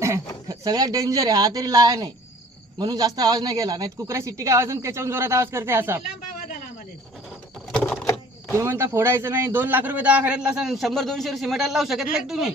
सगळ्यात डेंजर आहे हा तरी लाया नाही. म्हणून जास्त आवाज नाही गेला नाही कुकरा सिट्टी काय आवाज आणि त्याच्याहून जोरात आवाज करते हा साप तुम्ही म्हणता फोडायचं नाही दोन लाख रुपये दवाखान्यात असं शंभर दोनशे सिमेंटाला लावू शकत नाही तुम्ही.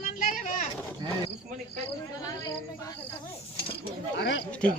ठीक.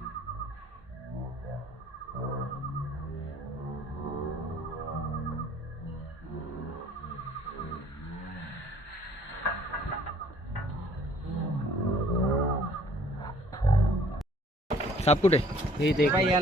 साप कुठे? हे. या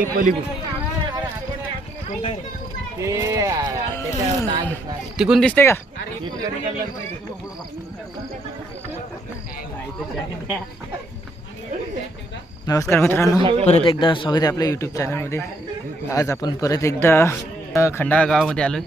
एक पलीकडून तिकून दिसते का? नमस्कार मित्रांनो परत एकदा स्वागत आहे आपल्या यूट्यूब चॅनलमध्ये आज आपण परत एकदा खंडाळा गावामध्ये आलो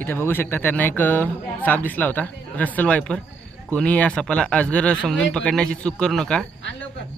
इथे बघू शकता त्यांना एक साप दिसला होता रस्सल वायपर. कोणी या सापाला आजगर समजून पकडण्याची चूक करू नका.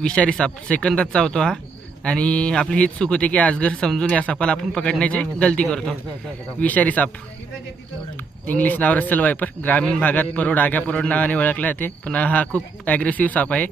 विषारी साप सेकंदात चावतो हा. आणि आपली हीच चूक होती की आजगर समजून या सापाला आपण पकडण्याची गलती करतो. विषारी साप. इंग्लिश नाव रस्सल वायपर. ग्रामीण भागात परोड आग्या परोड नावाने ओळखला जाते. पण हा खूप ॲग्रेसिव्ह साप आहे.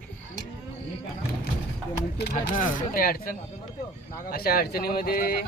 अडचण? अशा अडचणीमध्ये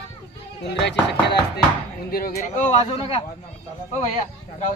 उंदराची शक्यता असते. उंदीर वगैरे ओ वाजवू नका. हो भैया राहू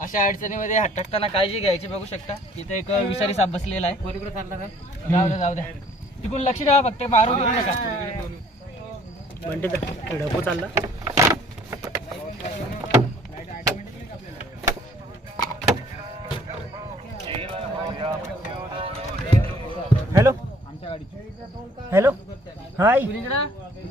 अशा अडचणीमध्ये हात टाकताना काळजी घ्यायची बघू शकता. इथे एक विषारी साप बसलेला आहे. कोणीकडे चालला काय जाऊ द्या जाऊ द्या तिकडून लक्ष द्या फक्त मारू देऊ नका. म्हणते ढपू चालला हॅलो. हॅलो. हाय?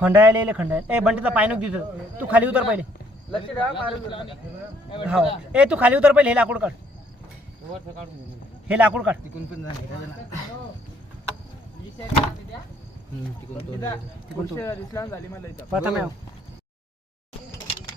खंडाळ्याला येले खंडाळ्या ए बंटीचा पाय नको तिथं तू खाली उतर पहिले. हो. ए तू खाली उतर पहिले हे लाकूड काढ. हे लाकूड काढ. तिकडून पण आहे.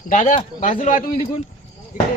दादा बाजूला वा तुम्ही तिकून. इकडे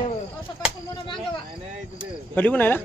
पलीकडून आहे ना?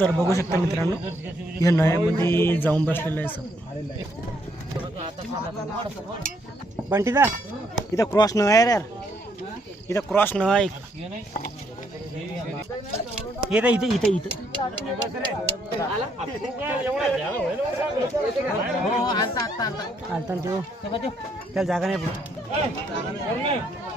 तर बघू शकता मित्रांनो या नळ्यामध्ये जाऊन बसलेलं आहे सर. बंटीदा इथं क्रॉस न आहे रे यार. इथं क्रॉस न आहे. हे इथं इथे इथं. हो, आलता ना त्याला जागा नाही पुढे.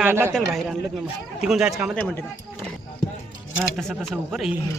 आणलं त्याला बाहेर आणलं तिकडून जायचं कामात आहे म्हणते हा तसं तसं उकर हे हे.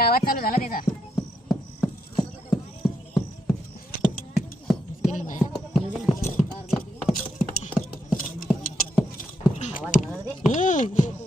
आवाज चालू झाला त्याचा.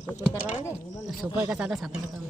सोपं आहे का साधा सापाचं काम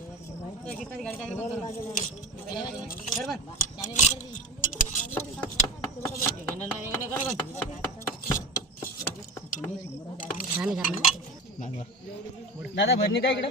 आम्ही घालू दादा भरणी काय इकडे?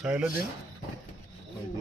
सायला दे.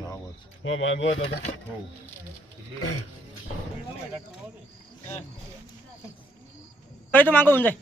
आवाज हो मागवा दादा हो काय तू मागं होऊन जाय.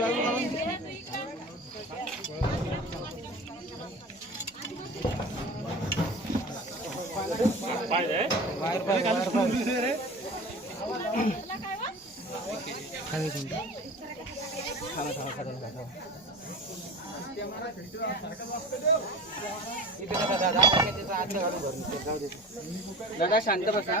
दादा शांत बसा.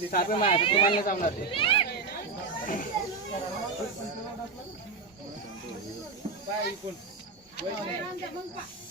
ते सापे माया तुम्हाला नाही चावणार ते. इथंच घे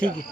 ठीक आहे.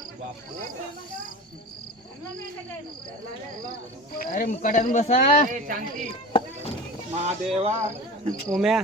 अरे मुकाट्यातून बसा. ओम्या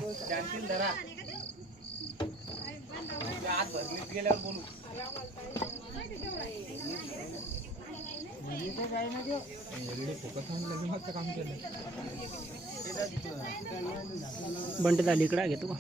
बंटे झाली इकडे घेतो का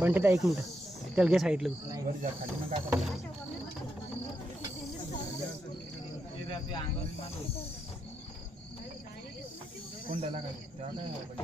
बंटे दा एक मिनिट. त्याला घे साईडला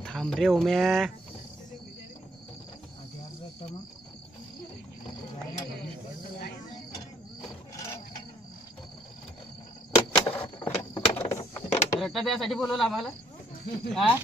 थांब रे ओम्या रट्टा द्यासाठी बोलवलं आम्हाला. हा?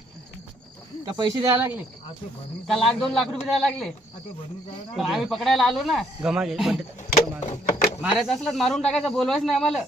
का पैसे द्यायला लागले? का लाख दोन लाख रुपये द्यायला लागले? पण आम्ही पकडायला आलो ना. गमा घे बंटे थोडं मागे मारायचं असलं तर मारून टाकायचं बोलवायच नाही आम्हाला.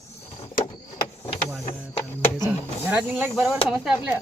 वाजत व्हिडिओ चालू घरात निघला की बरोबर समजते आपल्या.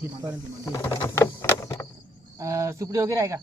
तिथपर्यंत सुपडी वगैरे आहे का?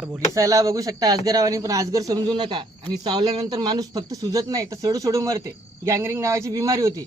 तर बोल दिसायला बघू शकता आजगरावानी पण आजगर समजू नका. आणि चावल्यानंतर माणूस फक्त सुजत नाही तर सडू सडू मरते. गँगरिंग नावाची बिमारी होती.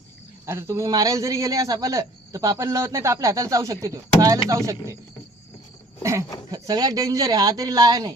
आता तुम्ही मारायला जरी गेले या सापाला तर पापाला लवत नाही तर आपल्या हाताला चावू शकते तो. पायाला चावू शकते. सगळ्यात डेंजर आहे हा तरी लाया नाही.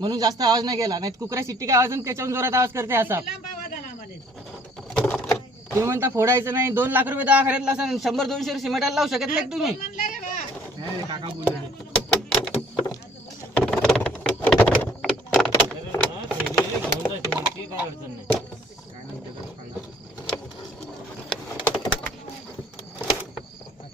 म्हणून जास्त आवाज नाही गेला. नाही कुकरा सिट्टी काय आवाज आणि त्याच्याहून जोरात आवाज करते हा साप. तुम्ही म्हणता फोडायचं नाही दोन लाख रुपये दहा लासा शंभर दोनशे सिमेंटाला लावू शकत नाही का तुम्ही?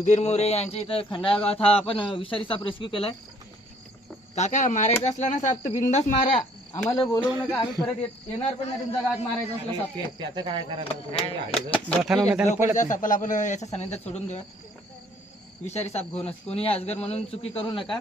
सुधीर मोरे यांच्या इथं खंडाळा गावात हा आपण विषारी साप रेस्क्यू केलाय. काका मारायचा असला ना साप तर बिंदास मारा. आम्हाला बोलवू नका आम्ही परत येत- येणार पण नाही तुमच्या गावात मारायचा असला साप. त्याचं काय नाही. सापाला आपण याच्या सानिध्यात सोडून देऊया. विषारी साप घेऊनच कोणी आजगर म्हणून चुकी करू नका.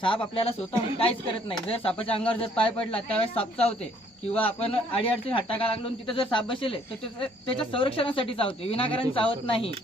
साप आपल्याला स्वतः काहीच करत नाही. जर सापाच्या अंगावर जर पाय पडला त्यावेळेस साप चावते किंवा आपण आडी अडचणी हात टाका लागलो आणि तिथं जर साप बसेल तर त्याचं- त्याच्या संरक्षणासाठी चावते विनाकारण चावत नाही.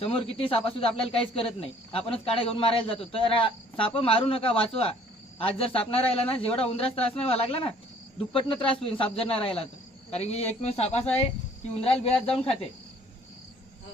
समोर किती साप असू आपल्याला काहीच करत नाही. आपणच काड्या घेऊन मारायला जातो. तर साप मारू नका वाचवा. आज जर साप नाही राहिला ना जेवढा उंदराचा त्रास नाही व्हावा लागला ना दुप्पटनं त्रास होईल साप जर नाही राहिला तर. कारण की एकमेव साप असा आहे की उंदराला बिळात जाऊन खाते.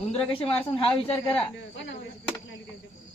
उंदरं कशी मारसन हा विचार करा.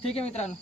ठीक आहे मित्रांनो.